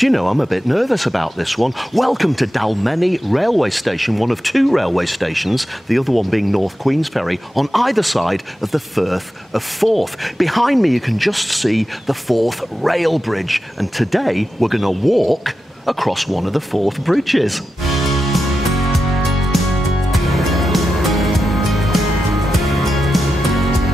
Do you know, I'm a bit nervous about this one. Welcome to Dalmeny Railway Station, one of two railway stations, the other one being North Queensferry, on either side of the Firth of Forth. Behind me, you can just see the Forth Rail Bridge, and today we're going to walk across one of the Forth bridges.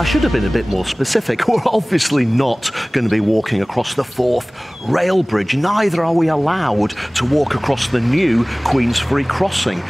I should have been a bit more specific. We're obviously not going to be walking across the Forth rail bridge, neither are we allowed to walk across the new Queensferry crossing.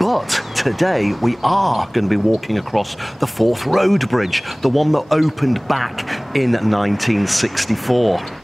But today we are going to be walking across the Forth Road Bridge, the one that opened back in 1964.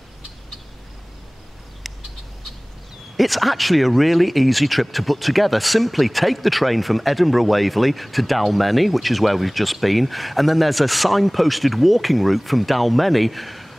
It's actually a really easy trip to put together. Simply take the train from Edinburgh Waverley to Dalmeny, which is where we've just been, and then there's a signposted walking route from Dalmeny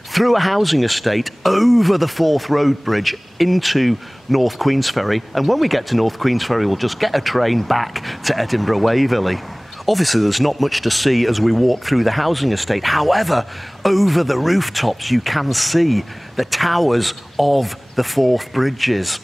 through a housing estate over the Forth Road Bridge into North Queensferry. And when we get to North Queensferry, we'll just get a train back to Edinburgh Waverley. Obviously, there's not much to see as we walk through the housing estate. However, over the rooftops, you can see the towers of the Forth Bridges.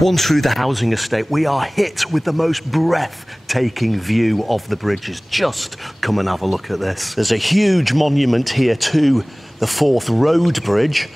Once through the housing estate, we are hit with the most breathtaking view of the bridges. Just come and have a look at this. There's a huge monument here to the Forth Road Bridge,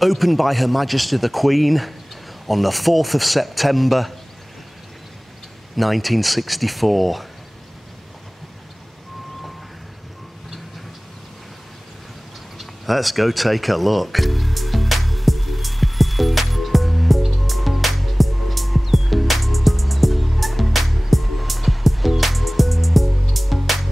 opened by Her Majesty the Queen on the 4th of September 1964. Let's go take a look.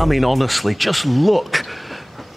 I mean, honestly, just look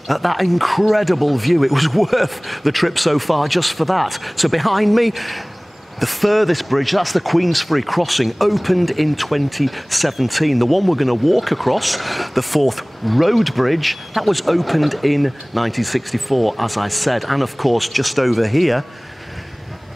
at that incredible view. It was worth the trip so far just for that. So behind me, the furthest bridge, that's the Queensferry crossing, opened in 2017. The one we're going to walk across, the Forth Road Bridge, that was opened in 1964, as I said. And of course, just over here,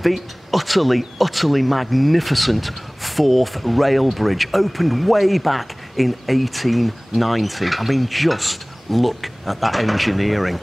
the utterly, utterly magnificent Forth Rail Bridge, opened way back in 1890. I mean, just look at that engineering.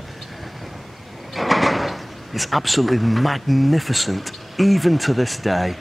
It's absolutely magnificent, even to this day.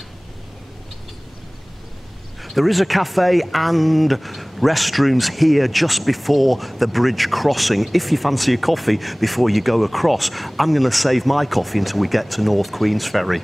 There is a cafe and restrooms here just before the bridge crossing. If you fancy a coffee before you go across, I'm going to save my coffee until we get to North Queensferry.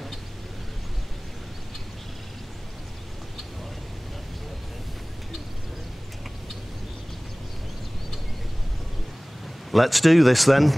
Let's do this then.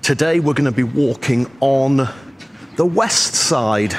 Today we're going to be walking on the west side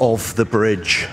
of the bridge.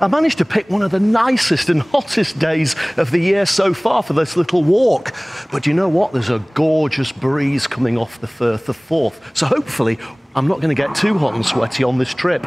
I managed to pick one of the nicest and hottest days of the year so far for this little walk. But you know what? There's a gorgeous breeze coming off the Firth of Forth. So hopefully, I'm not going to get too hot and sweaty on this trip.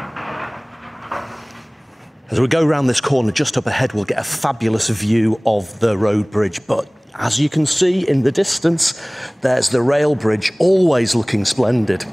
As we go around this corner just up ahead, we'll get a fabulous view of the road bridge. But as you can see in the distance, there's the rail bridge, always looking splendid.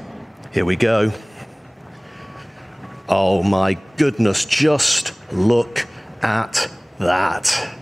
Here we go. Oh my goodness, just look at that.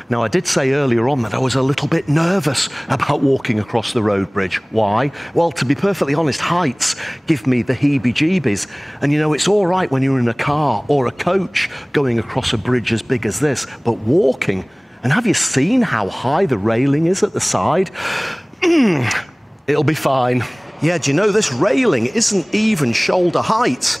Now, I did say earlier on that I was a little bit nervous about walking across the road bridge. Why? Well, to be perfectly honest, heights give me the heebie jeebies. And you know, it's all right when you're in a car or a coach going across a bridge as big as this, but walking, and have you seen how high the railing is at the side? It'll be fine. Yeah, do you know this railing isn't even shoulder height?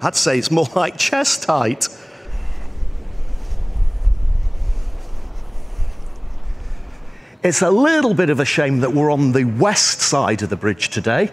I'd say it's more like chest height. It's a little bit of a shame that we're on the west side of the bridge today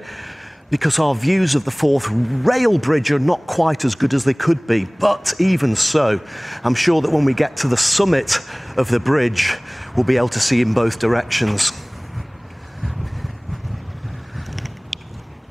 because our views of the Forth rail bridge are not quite as good as they could be. But even so, I'm sure that when we get to the summit of the bridge, we'll be able to see in both directions.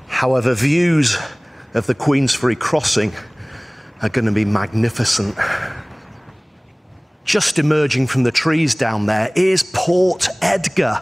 However, views of the Queensferry crossing are going to be magnificent. Just emerging from the trees down there is Port Edgar.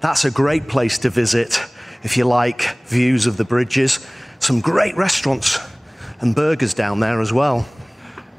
That's a great place to visit if you like views of the bridges. Some great restaurants and burgers down there as well.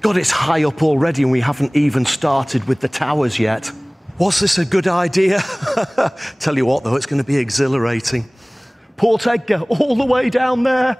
God, it's high up already, and we haven't even started with the towers yet. Was this a good idea? Tell you what, though, it's going to be exhilarating. Port Edgar, all the way down there.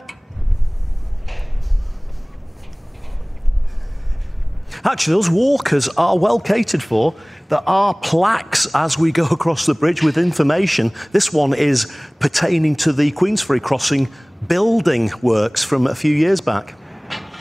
Actually, those walkers are well catered for. There are plaques as we go across the bridge with information. This one is pertaining to the Queensferry Crossing building works from a few years back.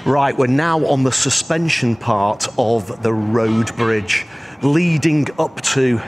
Right, we're now on the suspension part of the road bridge, leading up to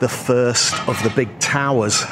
the first of the big towers.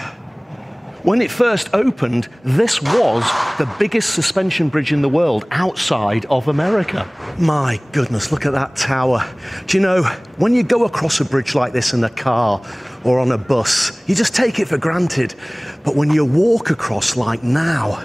When it first opened, this was the biggest suspension bridge in the world outside of America. My goodness, look at that tower. Do you know, when you go across a bridge like this in a car or on a bus, you just take it for granted. But when you walk across like now,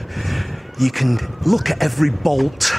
you can look at every bolt,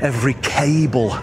every cable,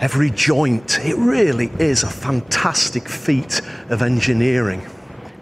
every joint. It really is a fantastic feat of engineering.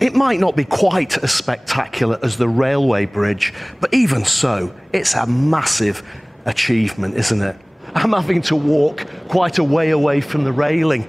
It might not be quite as spectacular as the railway bridge, but even so, it's a massive achievement, isn't it? I'm having to walk quite a way away from the railing.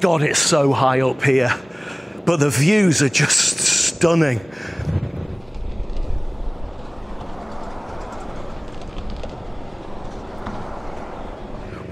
God, it's so high up here, but the views are just stunning.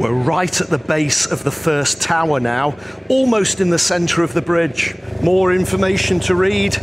We're right at the base of the first tower now, almost in the centre of the bridge. More information to read,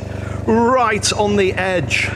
right on the edge.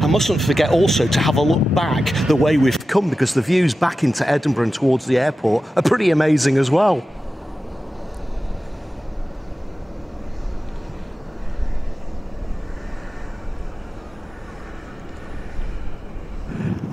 I mustn't forget also to have a look back the way we've come because the views back into Edinburgh and towards the airport are pretty amazing as well.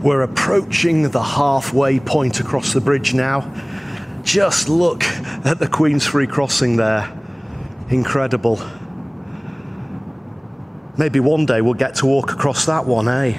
We're approaching the halfway point across the bridge now. Just look at the Queensferry crossing there. Incredible. Maybe one day we'll get to walk across that one, eh?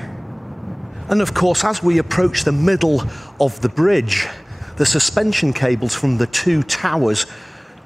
And of course, as we approach the middle of the bridge, the suspension cables from the two towers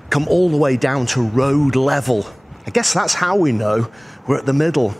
come all the way down to road level. I guess that's how we know we're at the middle.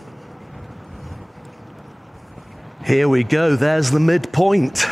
Here we go, there's the midpoint.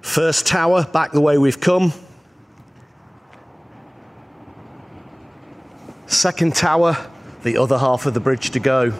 First tower, back the way we've come. Second tower, the other half of the bridge to go.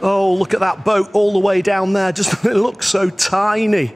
Oh, look at that boat all the way down there. Just it looks so tiny.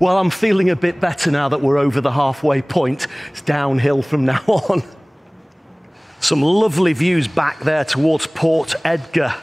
Well, I'm feeling a bit better now that we're over the halfway point. It's downhill from now on. Some lovely views back there towards Port Edgar.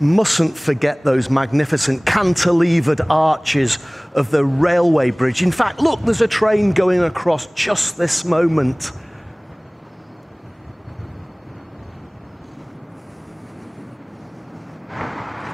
Mustn't forget those magnificent cantilevered arches of the railway bridge. In fact, look, there's a train going across just this moment.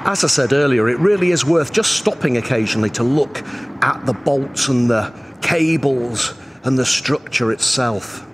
As I said earlier, it really is worth just stopping occasionally to look at the bolts and the cables and the structure itself.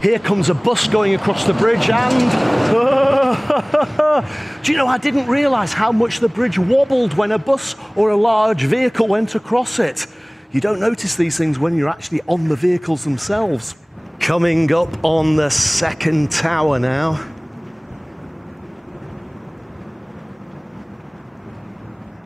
Here comes a bus going across the bridge, and do you know, I didn't realize how much the bridge wobbled when a bus or a large vehicle went across it. You don't notice these things when you're actually on the vehicles themselves. Coming up on the second tower now.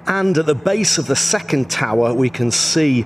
And at the base of the second tower, we can see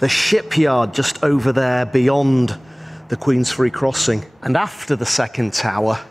the shipyard just over there beyond the Queensferry crossing. And after the second tower,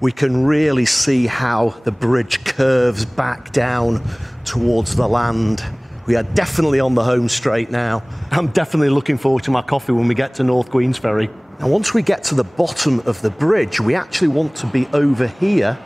we can really see how the bridge curves back down towards the land. We are definitely on the home straight now. I'm definitely looking forward to my coffee when we get to North Queensferry. Now, once we get to the bottom of the bridge, we actually want to be over here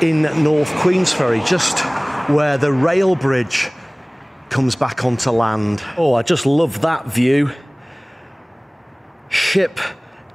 in North Queensferry, just where the rail bridge comes back onto land. Oh, I just love that view. Ship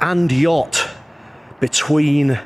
and yacht between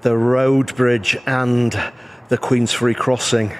the road bridge and the Queensferry crossing.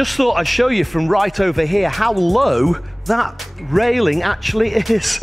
Just thought I'd show you from right over here how low that railing actually is.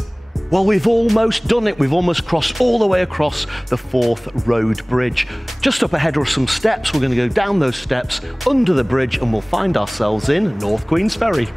Well, we've almost done it. We've almost crossed all the way across the Forth Road Bridge. Just up ahead are some steps. We're going to go down those steps under the bridge and we'll find ourselves in North Queensferry.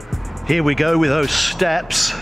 Here we go with those steps.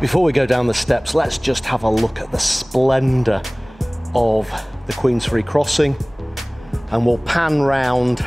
Before we go down the steps, let's just have a look at the splendour of the Queensferry crossing and we'll pan round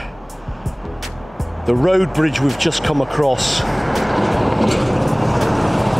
the road bridge we've just come across.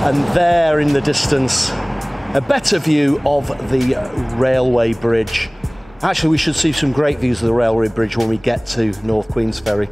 And there in the distance, a better view of the railway bridge. Actually, we should see some great views of the railway bridge when we get to North Queensferry.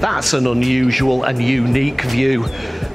That's an unusual and unique view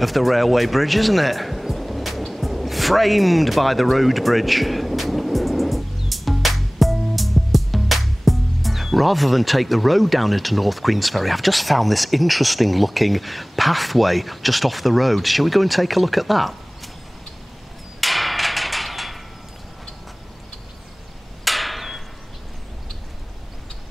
of the railway bridge, isn't it? Framed by the road bridge. Rather than take the road down into North Queensferry, I've just found this interesting looking pathway just off the road. Shall we go and take a look at that?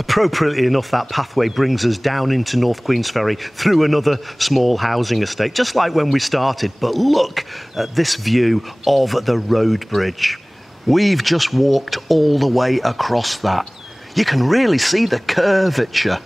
Appropriately enough, that pathway brings us down into North Queensferry through another small housing estate, just like when we started. But look at this view of the road bridge. We've just walked all the way across that. You can really see the curvature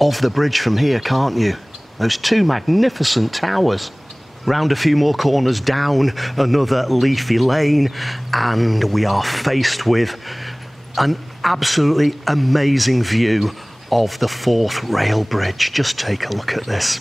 of the bridge from here, can't you? Those two magnificent towers. Round a few more corners down another leafy lane, and we are faced with an absolutely amazing view of the Forth rail bridge. Just take a look at this.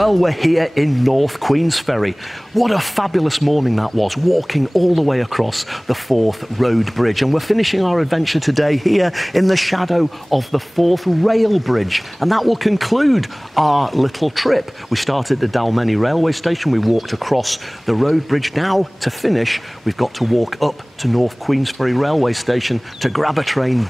Well, we're here in North Queensferry. What a fabulous morning that was, walking all the way across the Forth Road Bridge. And we're finishing our adventure today here in the shadow of the Forth Rail Bridge. And that will conclude our little trip. We started at the Dalmeny Railway Station, we walked across the road bridge. Now, to finish, we've got to walk up to North Queensferry Railway Station to grab a train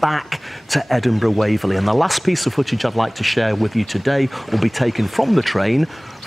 back to Edinburgh Waverley. And the last piece of footage I'd like to share with you today will be taken from the train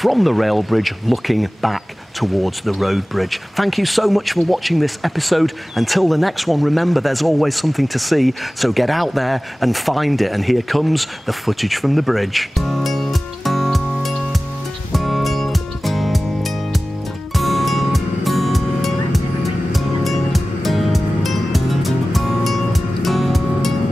from the rail bridge looking back towards the road bridge. Thank you so much for watching this episode. Until the next one, remember there's always something to see, so get out there and find it. And here comes the footage from the bridge.